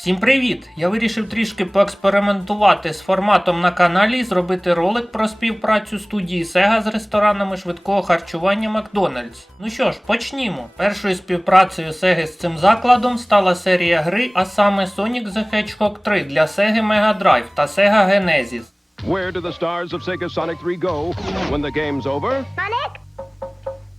Всім привіт! Я вирішив трішки поекспериментувати з форматом на каналі і зробити ролик про співпрацю студії Sega з ресторанами швидкого харчування Макдональдс. Ну що ж, почнімо. Першою співпрацею Sega з цим закладом стала серія гри, а саме Sonic the Hedgehog 3 для Sega Mega Drive та Sega Genesis. Where do the stars of Sega Sonic 3 go when the game's over? Sonic?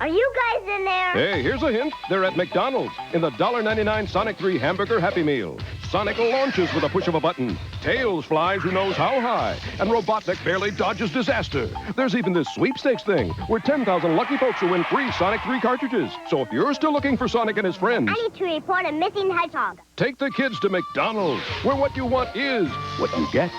Are you guys in there? Hey, here's a hint. They're at McDonald's in the $1.99 Sonic 3 Hamburger Happy Meal. Sonic launches with a push of a button. Tails flies who knows how high. And Robotnik barely dodges disaster. There's even this sweepstakes thing where 10,000 lucky folks will win free Sonic 3 cartridges. So if you're still looking for Sonic and his friends, I need to report a missing hedgehog. take the kids to McDonald's, where what you want is what you get.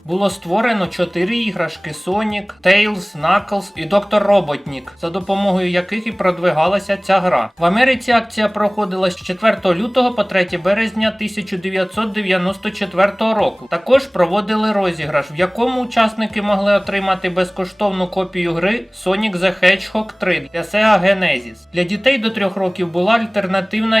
Було створено чотири іграшки Sonic, Tails, Knuckles і Доктор Роботнік, за допомогою яких і продвигалася ця гра. В Америці акція проходила з 4 лютого по 3 березня 1994 року. Також проводили розіграш, в якому учасники могли отримати безкоштовну копію гри Sonic the Hedgehog 3 для Sega Genesis. Для дітей до 3 років була альтернативна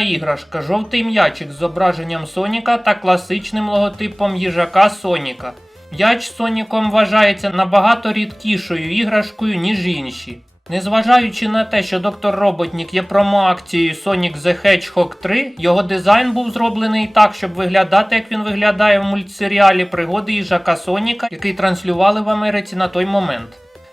іграшка, жовтий м'ячик з зображенням Соніка та класичним логотипом їжака Соніка. М'яч Соніком вважається набагато рідкішою іграшкою, ніж інші. Незважаючи на те, що доктор Роботнік є промо-акцією Sonic the Hedgehog 3, його дизайн був зроблений так, щоб виглядати, як він виглядає в мультсеріалі Пригоди їжака Соніка, який транслювали в Америці на той момент.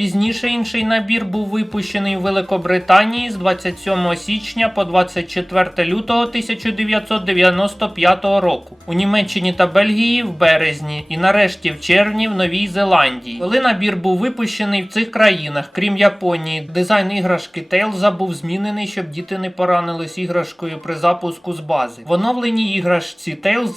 Пізніше інший набір був випущений у Великобританії з 27 січня по 24 лютого 1995 року, у Німеччині та Бельгії в березні і нарешті в червні в Новій Зеландії. Коли набір був випущений в цих країнах, крім Японії, дизайн іграшки Тейлза був змінений, щоб діти не поранились іграшкою при запуску з бази. В оновленій іграшці Тейлз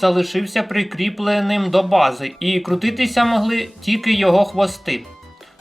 залишився прикріпленим до бази, і крутитися могли тільки його хвости.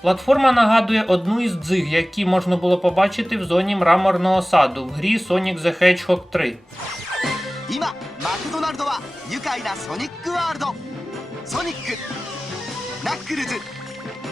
Платформа нагадує одну із дзиг, які можна було побачити в зоні мраморного саду в грі Sonic the Hedgehog 3.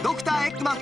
Доктор Екман,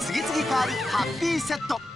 次々変わるハッピーセット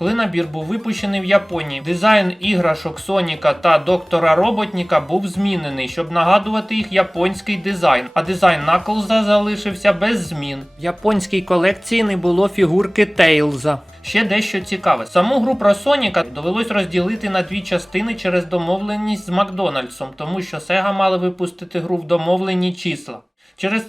коли набір був випущений в Японії, дизайн іграшок Соніка та доктора Роботніка був змінений, щоб нагадувати їх японський дизайн. А дизайн Наклза залишився без змін. В японській колекції не було фігурки Тейлза. Ще дещо цікаве. Саму гру про Соніка довелось розділити на дві частини через домовленість з Макдональдсом, тому що Sega мали випустити гру в домовлені числа. Через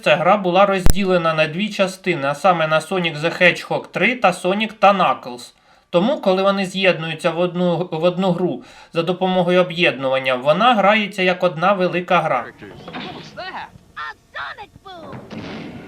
це гра була розділена на дві частини, а саме на Sonic the Hedgehog 3 та Sonic та Knuckles. Тому, коли вони з'єднуються в одну, в одну гру за допомогою об'єднування, вона грається як одна велика гра.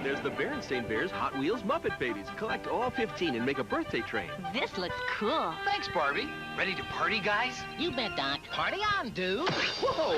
There's the Berenstain Bears Hot Wheels Muppet Babies. Collect all 15 and make a birthday train. This looks cool. Thanks, Barbie. Ready to party, guys? You bet, Doc. Party on, dude. Whoa!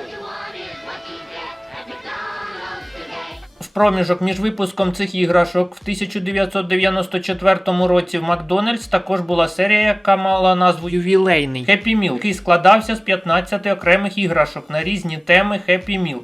В проміжок між випуском цих іграшок в 1994 році в Макдональдс також була серія, яка мала назву Ювілейний Happy Meal, який складався з 15 окремих іграшок на різні теми Happy Meal.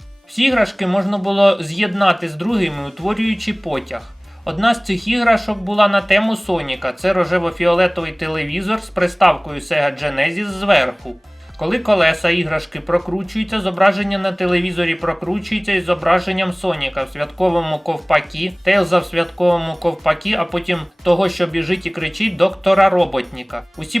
Всі іграшки можна було з'єднати з другими, утворюючи потяг. Одна з цих іграшок була на тему Соніка. Це рожево-фіолетовий телевізор з приставкою Sega Genesis зверху. Коли колеса іграшки прокручуються, зображення на телевізорі прокручується із зображенням Соніка в святковому ковпакі, Тейлза в святковому ковпакі, а потім того, що біжить і кричить доктора Роботніка. Усі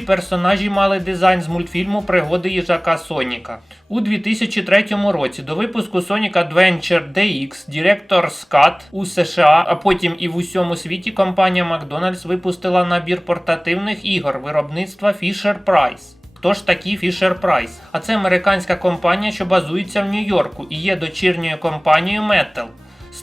персонажі мали дизайн з мультфільму Пригоди їжака Соніка. У 2003 році до випуску Sonic Adventure DX Director Scott у США, а потім і в усьому світі компанія McDonald's випустила набір портативних ігор виробництва Fisher Price. Хто ж такі Fisher Price? А це американська компанія, що базується в Нью-Йорку і є дочірньою компанією Metal з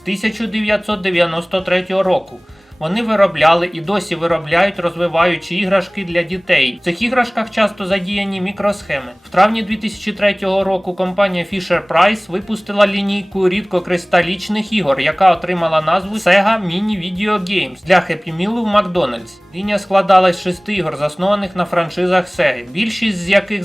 1993 року. Вони виробляли і досі виробляють розвиваючі іграшки для дітей. В цих іграшках часто задіяні мікросхеми. В травні 2003 року компанія Fisher Price випустила лінійку рідкокристалічних ігор, яка отримала назву Sega Mini Video Games для Happy Meal в Макдональдс. Лінія складалась з шести ігор, заснованих на франшизах Sega, більшість з яких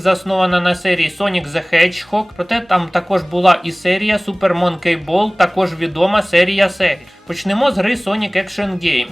заснована на серії Sonic the Hedgehog, проте там також була і серія Super Monkey Ball, також відома серія Sega. Почнемо з гри Sonic Action Game.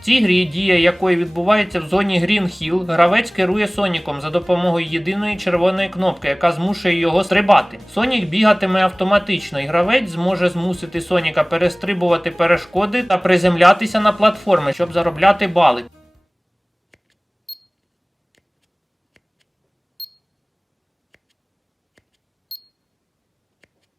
В цій грі, дія якої відбувається в зоні Green Hill, гравець керує Соніком за допомогою єдиної червоної кнопки, яка змушує його стрибати. Сонік бігатиме автоматично, і гравець зможе змусити Соніка перестрибувати перешкоди та приземлятися на платформи, щоб заробляти бали.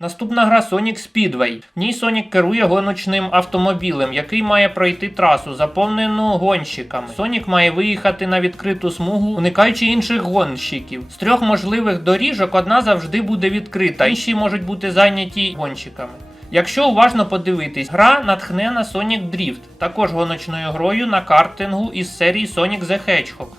Наступна гра Sonic Speedway. В ній Сонік керує гоночним автомобілем, який має пройти трасу, заповнену гонщиками. Сонік має виїхати на відкриту смугу, уникаючи інших гонщиків. З трьох можливих доріжок одна завжди буде відкрита, інші можуть бути зайняті гонщиками. Якщо уважно подивитись, гра натхнена Sonic Drift, також гоночною грою на картингу із серії Sonic the Hedgehog,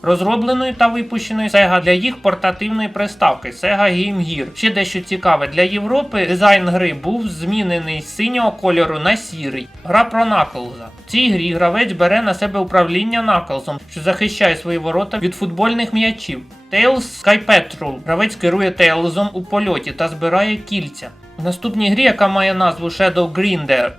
розробленою та випущеною Sega для їх портативної приставки Sega Game Gear. Ще дещо цікаве для Європи. Дизайн гри був змінений з синього кольору на сірий. Гра про Наклза. В цій грі гравець бере на себе управління Наклзом, що захищає свої ворота від футбольних м'ячів. Tails Sky Patrol. Гравець керує Тейлзом у польоті та збирає кільця. В наступній грі, яка має назву Shadow Grinder,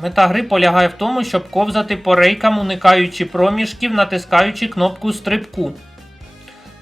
мета гри полягає в тому, щоб ковзати по рейкам, уникаючи проміжків, натискаючи кнопку стрибку.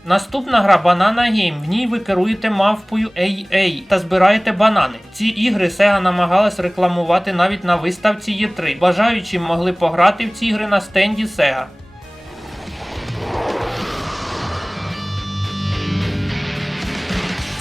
Наступна гра Banana Game. В ній ви керуєте мавпою AA та збираєте банани. Ці ігри Sega намагалась рекламувати навіть на виставці E3. Бажаючі могли пограти в ці ігри на стенді Sega.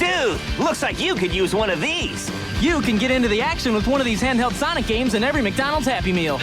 Dude, looks like you could use one of these. You can get into the action with one of these handheld Sonic games in every McDonald's Happy Meal.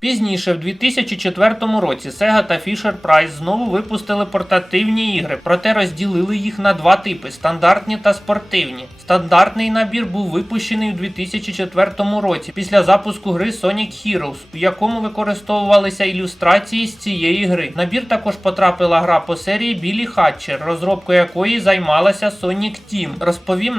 Пізніше, в 2004 році, Sega та Fisher Price знову випустили портативні ігри, проте розділили їх на два типи: стандартні та спортивні. Стандартний набір був випущений у 2004 році після запуску гри Sonic Heroes, у якому використовувалися ілюстрації з цієї гри. Набір також потрапила гра по серії Білі Хатчер, розробкою якої займалася Sonic Team. Розповім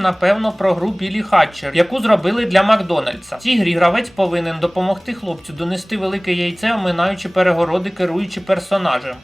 напевно про гру Білі Хатчер, яку зробили для Макдональдса. В цій грі гравець повинен допомогти хлопцю донести велике яйце, оминаючи перегороди, керуючи персонажем.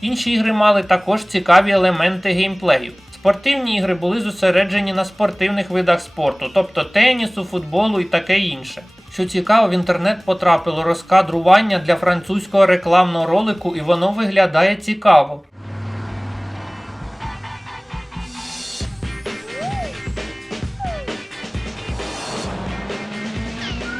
Інші ігри мали також цікаві елементи геймплею. Спортивні ігри були зосереджені на спортивних видах спорту, тобто тенісу, футболу і таке інше. Що цікаво, в інтернет потрапило розкадрування для французького рекламного ролику, і воно виглядає цікаво.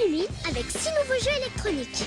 Happy avec 6 nouveaux jeux électroniques.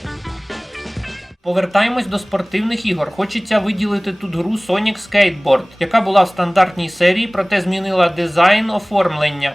Повертаємось до спортивних ігор. Хочеться виділити тут гру Sonic Skateboard, яка була в стандартній серії, проте змінила дизайн оформлення.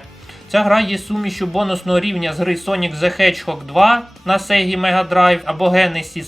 Ця гра є сумішю бонусного рівня з гри Sonic the Hedgehog 2 на Sega Mega Drive або Genesis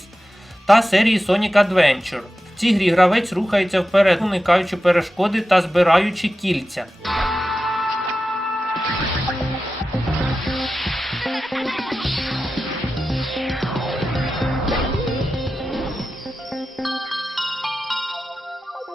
та серії Sonic Adventure. В цій грі гравець рухається вперед, уникаючи перешкоди та збираючи кільця.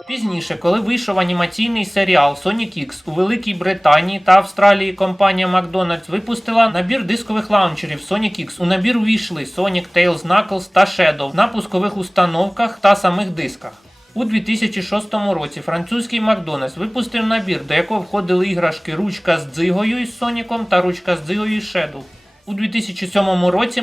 Пізніше, коли вийшов анімаційний серіал Sonic X у Великій Британії та Австралії, компанія McDonald's випустила набір дискових лаунчерів Sonic X. У набір увійшли Sonic, Tails, Knuckles та Shadow на пускових установках та самих дисках. У 2006 році французький Макдональдс випустив набір, до якого входили іграшки ручка з дзигою із Соніком та ручка з дзигою із Shadow. У 2007 році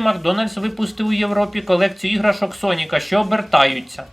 Макдональдс випустив у Європі колекцію іграшок Соніка, що обертаються.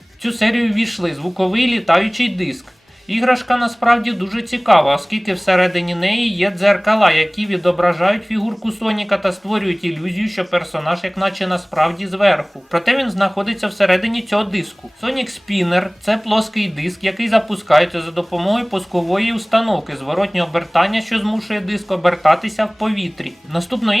В цю серію ввійшли звуковий літаючий диск. Іграшка насправді дуже цікава, оскільки всередині неї є дзеркала, які відображають фігурку Соніка та створюють ілюзію, що персонаж як наче насправді зверху. Проте він знаходиться всередині цього диску. Sonic Spinner – це плоский диск, який запускається за допомогою пускової установки зворотнього обертання, що змушує диск обертатися в повітрі. Наступною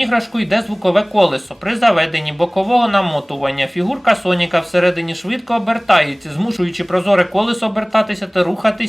іграшкою йде звукове колесо. При заведенні бокового намотування фігурка Соніка всередині швидко обертається, змушуючи прозоре колесо обертатися та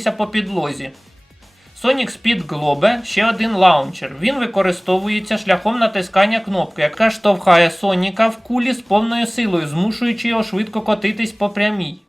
рухатися по підлозі. Sonic Speed Globe – ще один лаунчер. Він використовується шляхом натискання кнопки, яка штовхає Соніка в кулі з повною силою, змушуючи його швидко котитись по прямій.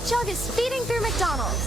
Hedgehog is speeding through McDonald's.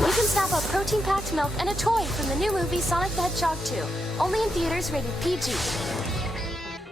You can snap up protein-packed milk and a toy from the new movie Sonic the Hedgehog 2. Only in theaters rated PG.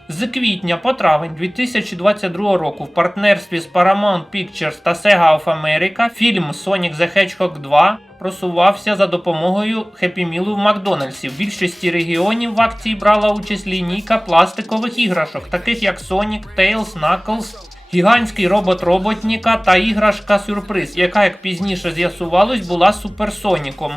З квітня по травень 2022 року в партнерстві з Paramount Pictures та Sega of America фільм Sonic the Hedgehog 2 просувався за допомогою Happy в Макдональдсі. В більшості регіонів в акції брала участь лінійка пластикових іграшок, таких як Sonic, Tails, Knuckles, гігантський робот роботніка та іграшка Сюрприз, яка, як пізніше з'ясувалось, була суперсоніком.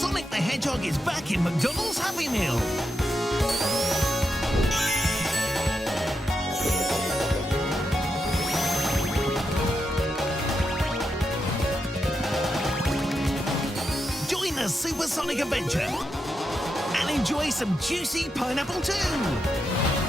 Sonic the Hedgehog is back in McDonald's Happy Meal. Join the supersonic adventure and enjoy some juicy pineapple too.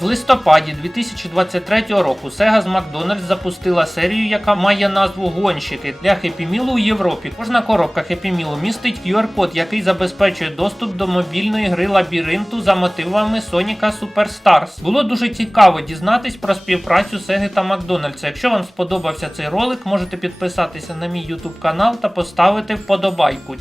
В листопаді 2023 року Sega з Макдональдс запустила серію, яка має назву Гонщики для Meal у Європі. Кожна коробка Meal містить QR-код, який забезпечує доступ до мобільної гри лабіринту за мотивами Соніка Superstars. Було дуже цікаво дізнатись про співпрацю Sega та Макдональдса. Якщо вам сподобався цей ролик, можете підписатися на мій YouTube канал та поставити вподобайку.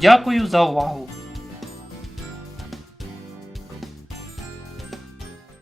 Дякую за увагу!